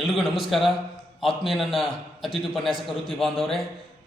ಎಲ್ರಿಗೂ ನಮಸ್ಕಾರ. ಆತ್ಮೀಯ ನನ್ನ ಅತಿಥಿ ಉಪನ್ಯಾಸಕ ವೃತ್ತಿ ಬಾಂಧವರೇ,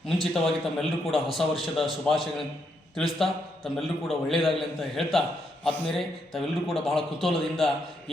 ಮುಂಚಿತವಾಗಿ ತಮ್ಮೆಲ್ಲರೂ ಕೂಡ ಹೊಸ ವರ್ಷದ ಶುಭಾಶಯಗಳನ್ನು ತಿಳಿಸ್ತಾ ತಮ್ಮೆಲ್ಲರೂ ಕೂಡ ಒಳ್ಳೆಯದಾಗಲಿ ಅಂತ ಹೇಳ್ತಾ, ಆತ್ಮೀಯರೇ ತಾವೆಲ್ಲರೂ ಕೂಡ ಬಹಳ ಕುತೂಹಲದಿಂದ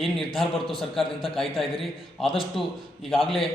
ಏನು ನಿರ್ಧಾರ ಬರ್ತೋ ಸರ್ಕಾರದಿಂದ ಕಾಯ್ತಾ ಇದ್ದೀರಿ? ಆದಷ್ಟು ಈಗಾಗಲೇ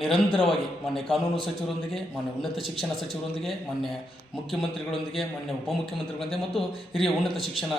ನಿರಂತರವಾಗಿ ಮಾನ್ಯ ಕಾನೂನು ಸಚಿವರೊಂದಿಗೆ, ಮಾನ್ಯ ಉನ್ನತ ಶಿಕ್ಷಣ ಸಚಿವರೊಂದಿಗೆ, ಮಾನ್ಯ ಮುಖ್ಯಮಂತ್ರಿಗಳೊಂದಿಗೆ, ಮಾನ್ಯ ಉಪಮುಖ್ಯಮಂತ್ರಿಗಳೊಂದಿಗೆ ಮತ್ತು ಹಿರಿಯ ಉನ್ನತ ಶಿಕ್ಷಣ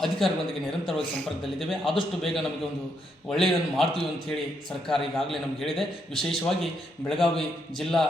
ಅಧಿಕಾರಿಗಳೊಂದಿಗೆ ನಿರಂತರವಾಗಿ ಸಂಪರ್ಕದಲ್ಲಿದ್ದೇವೆ. ಆದಷ್ಟು ಬೇಗ ನಮಗೆ ಒಂದು ಒಳ್ಳೆಯದನ್ನು ಮಾಡ್ತೀವಿ ಅಂತ ಹೇಳಿ ಸರ್ಕಾರ ಈಗಾಗಲೇ ನಮ್ಗೆ ಹೇಳಿದೆ. ವಿಶೇಷವಾಗಿ ಬೆಳಗಾವಿ ಜಿಲ್ಲಾ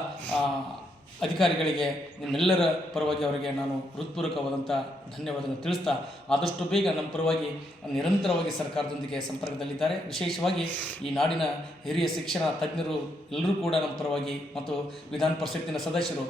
ಅಧಿಕಾರಿಗಳಿಗೆ ನಿಮ್ಮೆಲ್ಲರ ಪರವಾಗಿ ಅವರಿಗೆ ನಾನು ಹೃತ್ಪೂರ್ವಕವಾದಂಥ ಧನ್ಯವಾದಗಳನ್ನು ತಿಳಿಸ್ತಾ, ಆದಷ್ಟು ಬೇಗ ನಮ್ಮ ಪರವಾಗಿ ನಿರಂತರವಾಗಿ ಸರ್ಕಾರದೊಂದಿಗೆ ಸಂಪರ್ಕದಲ್ಲಿದ್ದಾರೆ. ವಿಶೇಷವಾಗಿ ಈ ನಾಡಿನ ಹಿರಿಯ ಶಿಕ್ಷಣ ತಜ್ಞರು ಎಲ್ಲರೂ ಕೂಡ ನಮ್ಮ ಪರವಾಗಿ ಮತ್ತು ವಿಧಾನ ಪರಿಷತ್ತಿನ ಸದಸ್ಯರು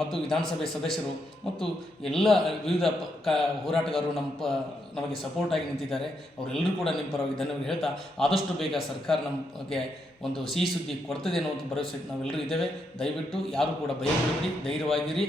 ಮತ್ತು ವಿಧಾನಸಭೆ ಸದಸ್ಯರು ಮತ್ತು ಎಲ್ಲ ವಿವಿಧ ಕ, ಹೋರಾಟಗಾರರು ನಮ್ಮ ಪ, ನಮಗೆ ಸಪೋರ್ಟಾಗಿ ನಿಂತಿದ್ದಾರೆ. ಅವರೆಲ್ಲರೂ ಕೂಡ ನಿಮ್ಮ ಪರವಾಗಿ ಧನ್ಯವಾದ ಹೇಳ್ತಾ, ಆದಷ್ಟು ಬೇಗ ಸರ್ಕಾರ ನಮಗೆ ಒಂದು ಸಿಹಿ ಸುದ್ದಿ ಕೊಡ್ತದೆ ಅನ್ನುವಂಥ ಭರವಸೆ ನಾವೆಲ್ಲರೂ ಇದ್ದೇವೆ. ದಯವಿಟ್ಟು ಯಾರು ಕೂಡ ಭಯಪಡಬೇಡಿ, ಧೈರ್ಯವಾಗಿರಿ.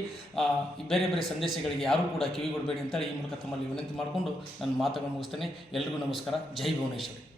ಬೇರೆ ಬೇರೆ ಸಂದೇಶಗಳಿಗೆ ಯಾರೂ ಕೂಡ ಕಿವಿಗೊಡಬೇಡಿ ಅಂತೇಳಿ ಈ ಮೂಲಕ ತಮ್ಮಲ್ಲಿ ವಿನಂತಿ ಮಾಡಿಕೊಂಡು ನನ್ನ ಮಾತುಗಳನ್ನು ಮುಗಿಸ್ತೇನೆ. ಎಲ್ರಿಗೂ ನಮಸ್ಕಾರ. ಜೈ ಭುವನೇಶ್ವರಿ.